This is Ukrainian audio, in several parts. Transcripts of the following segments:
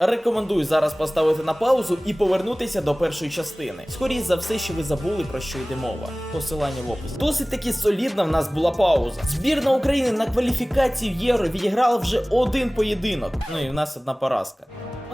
Рекомендую зараз поставити на паузу і повернутися до першої частини. Скоріше за все, що ви забули про що йде мова. Посилання в описі. Досить таки солідна в нас була пауза. Збірна України на кваліфікації в Євро відіграла вже один поєдинок. Ну і в нас одна поразка.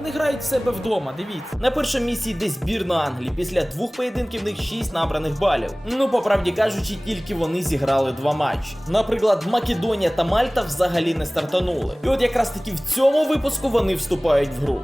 Вони грають в себе вдома, дивіться. На першому місці йде збірна Англії. Після двох поєдинків в них 6 набраних балів. Ну, по правді кажучи, тільки вони зіграли два матчі. Наприклад, Македонія та Мальта взагалі не стартанули. І от якраз таки в цьому випуску вони вступають в гру.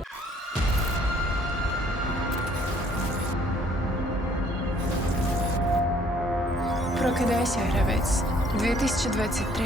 Прокидайся, гравець. 2023.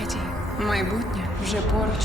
Майбутнє вже поруч.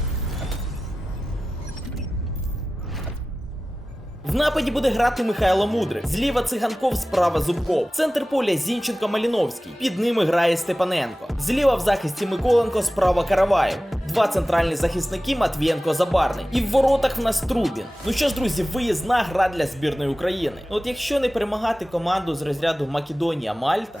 В нападі буде грати Михайло Мудрик. Зліва циганков, справа Зубков. Центр поля Зінченко Маліновський. Під ними грає Степаненко. Зліва в захисті Миколенко, справа Караваєв. Два центральні захисники Матвієнко Забарний. І в воротах в нас Трубін. Ну що ж, друзі, виїзна гра для збірної України. Ну от якщо не перемагати команду з розряду Македонія Мальта.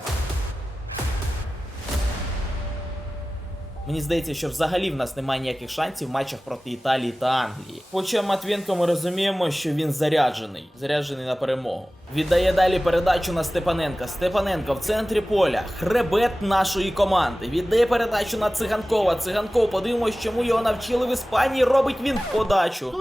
Мені здається, що взагалі в нас немає ніяких шансів в матчах проти Італії та Англії. Хоча Матвієнко ми розуміємо, що він заряджений, заряджений на перемогу. Віддає далі передачу на Степаненка. Степаненко в центрі поля. Хребет нашої команди. Віддає передачу на циганкова. Циганков, подивимось, чому його навчили в Іспанії. Робить він подачу.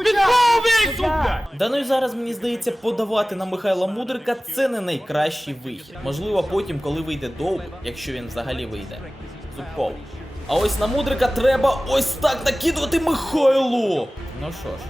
Да ну і зараз мені здається, подавати на Михайла Мудрика це не найкращий вихід. Можливо, потім, коли вийде довго, якщо він взагалі вийде. Зубков. А ось на Мудрика треба ось так накидувати Михайло. Ну що ж,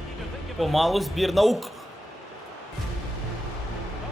помалу збірна Ук.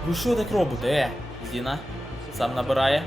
Ви що так робите? Е, Зіна сам набирає.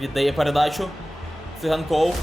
Віддає передачу. Циганков.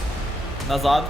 Назад.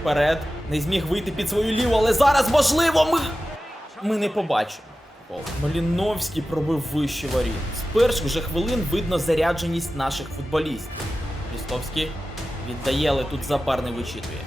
Вперед. Не зміг вийти під свою ліву, але зараз можливо ми. Ми не побачимо. Маліновський пробив вище воріт. З перших же хвилин видно зарядженість наших футболістів. Рістовський віддає, але тут запарний вичитує.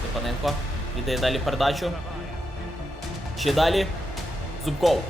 Степаненко віддає далі передачу. Ще далі. Зубков.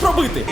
Пробити!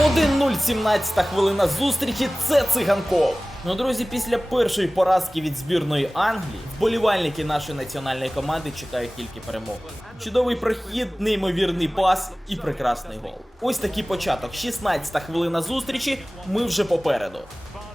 1-0, 17 хвилина зустрічі. Це циганков. Ну, друзі, після першої поразки від збірної Англії вболівальники нашої національної команди чекають тільки перемоги. Чудовий прохід, неймовірний пас і прекрасний гол. Ось такий початок. 16 хвилина зустрічі. Ми вже попереду.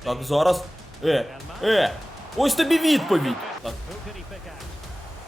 Так, зараз. Е, е, ось тобі відповідь. Так.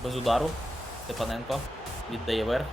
Без удару. Степаненко віддає верх.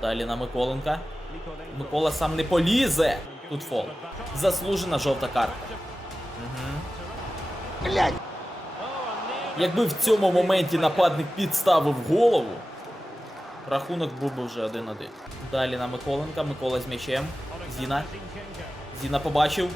Далі на Миколенка. Микола сам не полізе. Тут фол. Заслужена жовта картка. Угу. Якби в цьому моменті нападник підставив голову, рахунок був би вже 1-1. Далі на Миколенка. Микола з м'ячем. Зіна. Зіна побачив.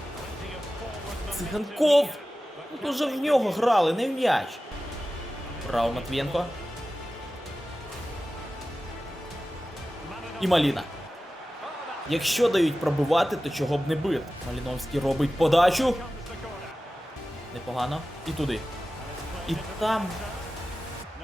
Циганков! Тут уже в нього грали, не в м'яч. Право Матвієнко. І Маліна. Якщо дають пробивати, то чого б не бити. Маліновський робить подачу. Непогано. І туди. І там.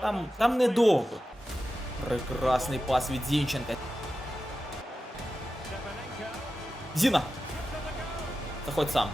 Там. Там недовго. Прекрасний пас від Зінченка. Зіна! Заходь сам.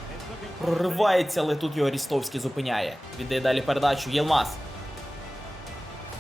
Проривається, але тут його Рістовський зупиняє. Віддає далі передачу. Єлмаз.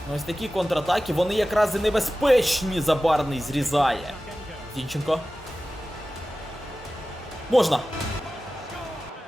Ну, ось такі контратаки, вони якраз і небезпечні. Забарний зрізає. Зінченко. Можна.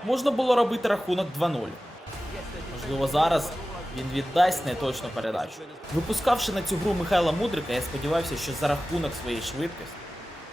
Можна було робити рахунок 2-0. Можливо, зараз він віддасть неточну передачу. Випускавши на цю гру Михайла Мудрика, я сподівався, що за рахунок своєї швидкості,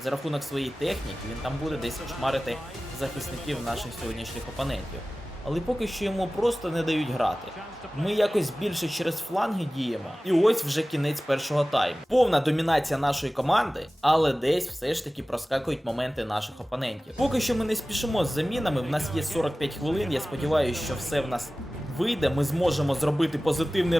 за рахунок своєї техніки, він там буде десь шмарити захисників наших сьогоднішніх опонентів. Але поки що йому просто не дають грати. Ми якось більше через фланги діємо. І ось вже кінець першого тайму. Повна домінація нашої команди, але десь все ж таки проскакують моменти наших опонентів. Поки що ми не спішимо з замінами. В нас є 45 хвилин. Я сподіваюся, що все в нас вийде. Ми зможемо зробити позитивний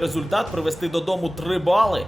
результат, привести додому 3 бали.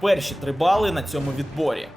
Перші 3 бали на цьому відборі.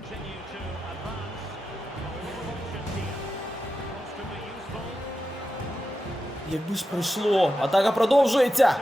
Якби ж пройшло, атака продовжується.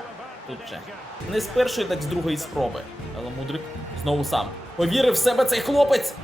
Тут же. Не з першої, так з другої спроби. Але мудрик знову сам. Повірив в себе цей хлопець.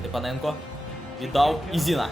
Степаненко віддав і Зіна.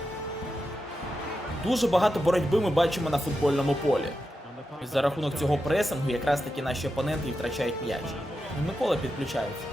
Дуже багато боротьби ми бачимо на футбольному полі. За рахунок цього пресингу якраз таки наші опоненти і втрачають м'яч. Микола підключається.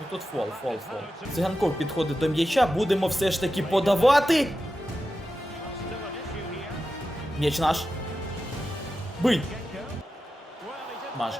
Ну тут фол, фол, фол. Циганков підходить до м'яча, будемо все ж таки подавати. М'яч наш. Бий! Маже.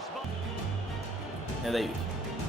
Не дають.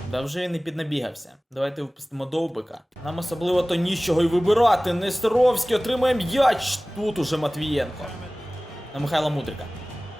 Да вже і не піднабігався. Давайте випустимо довбика. Нам особливо то нічого й вибирати. Нестеровський отримає м'яч. Тут уже Матвієнко. На Михайла Мудрика.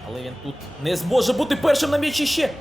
Але він тут не зможе бути першим на м'ячі ще.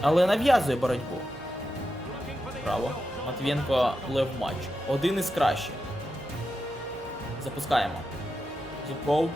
Але нав'язує боротьбу. Право. Матвієнко лев матч. Один із кращих. Запускаємо. Зубков.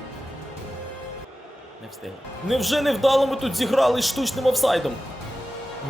Не встигли. Невже невдало ми тут зіграли штучним офсайдом?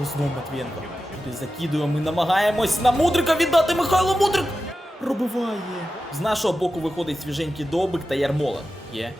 Ну знову Матвієнко. Туди закидуємо, ми намагаємось на Мудрика віддати Михайло Мудрик! Пробиває. З нашого боку виходить свіженький Довбик та Ярмолин. Є.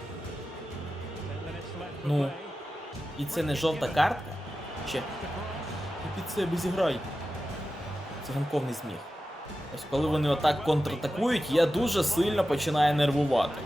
Ну. І це не жовта картка? Ще. Ну під себе зіграй. Циганков не зміг. Ось коли вони отак контратакують, я дуже сильно починаю нервувати.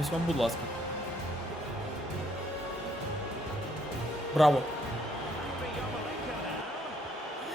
Ось вам, будь ласка. Браво.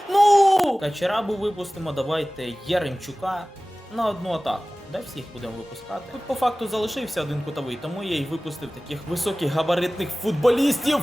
Ну! Качарабу випустимо, давайте Яремчука на одну атаку. Да, всіх будемо випускати. Тут по факту залишився один кутовий, тому я й випустив таких високих габаритних футболістів.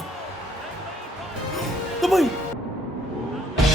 Давай!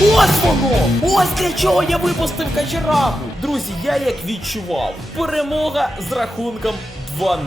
Ось воно! Ось для чого я випустив Качарабу! Друзі, я як відчував. Перемога з рахунком 2-0.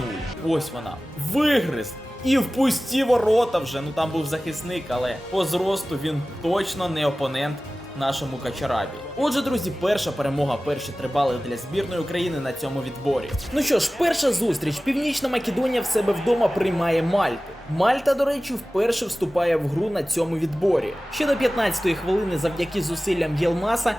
Ось вона. Вигриз. І в пусті ворота вже. Ну там був захисник, але по зросту він точно не опонент нашому Качарабі. Отже, друзі, перша перемога, перші три бали для збірної України на цьому відборі. Ну що ж, перша зустріч. Північна Македонія в себе вдома приймає Мальту. Мальта, до речі, вперше вступає в гру на цьому відборі. Ще до 15-ї хвилини, завдяки зусиллям Єлмаса,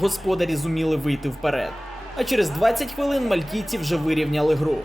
господарі зуміли вийти вперед. А через 20 хвилин мальтійці вже вирівняли гру.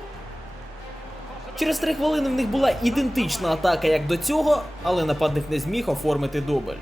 Через 3 хвилини в них була ідентична атака, як до цього, але нападник не зміг оформити дубль.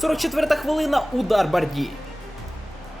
44 хвилина удар Барді.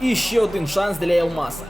І ще один шанс для Елмаса.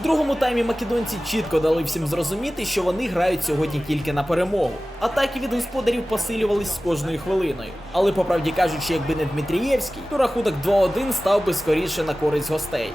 В другому таймі македонці чітко дали всім зрозуміти, що вони грають сьогодні тільки на перемогу. Атаки від господарів посилювались з кожною хвилиною. Але по правді кажучи, якби не Дмитрієвський, то рахунок 2-1 став би скоріше на користь гостей.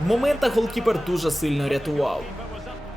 В моментах голкіпер дуже сильно рятував.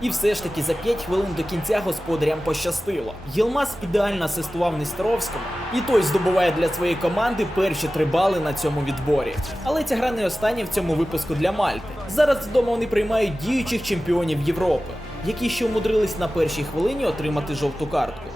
І все ж таки за 5 хвилин до кінця господарям пощастило. Єлмаз ідеально асистував Нестеровському, і той здобуває для своєї команди перші три бали на цьому відборі. Але ця гра не остання в цьому випуску для Мальти. Зараз вдома вони приймають діючих чемпіонів Європи, які ще умудрились на першій хвилині отримати жовту картку.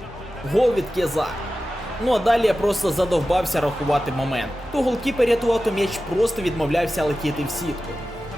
Гол від Кеза. Ну а далі я просто задовбався рахувати момент. То голкіпер рятував, то м'яч просто відмовлявся летіти в сітку.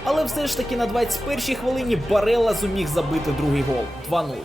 Але все ж таки на 21-й хвилині Барелла зуміг забити другий гол 2-0.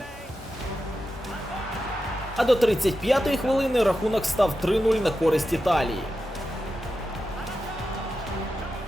А до 35-ї хвилини рахунок став 3-0 на користь Італії.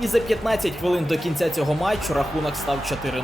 І за 15 хвилин до кінця цього матчу рахунок став 4-0.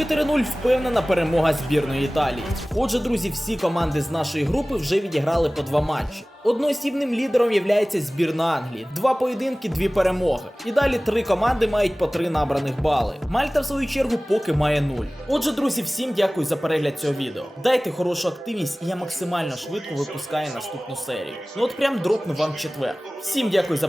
4-0 впевнена перемога збірної Італії. Отже, друзі, всі команди з нашої групи вже відіграли по два матчі. Одноосібним лідером є збірна Англії. Два поєдинки, дві перемоги. І далі три команди мають по три набраних бали. Мальта, в свою чергу, поки має нуль. Отже, друзі, всім дякую за перегляд цього відео. Дайте хорошу активність, і я максимально швидко випускаю наступну серію. Ну от прям дропну вам четвер. Всім дякую за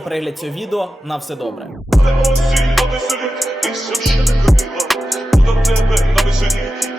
перегляд цього відео. На все добре. Але осінь, а веселі, і